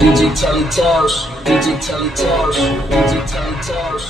DJ Telly Tosh, DJ Telly Tosh, DJ Telly Tosh.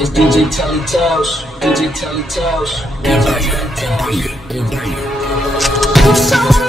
It's DJ Telly Tosh, DJ Telly Tosh. it, everybody, it.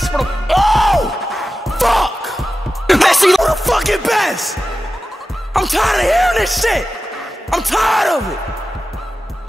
hospital. Oh! Fuck! This is the fucking best! I'm tired of hearing this shit! I'm tired of it!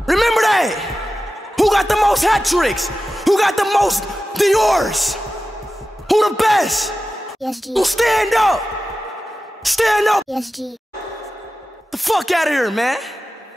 Remember that! Who got the most hat tricks? Who got the most Dior's? Who the best? PSG. Who stand up? Stand up! PSG. The fuck out of here, man!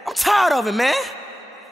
I'm tired of it, man!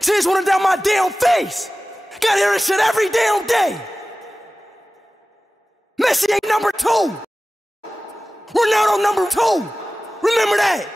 Tears running down my damn face! Gotta hear this shit every damn day! Messi ain't number two. Ronaldo number two. Remember that.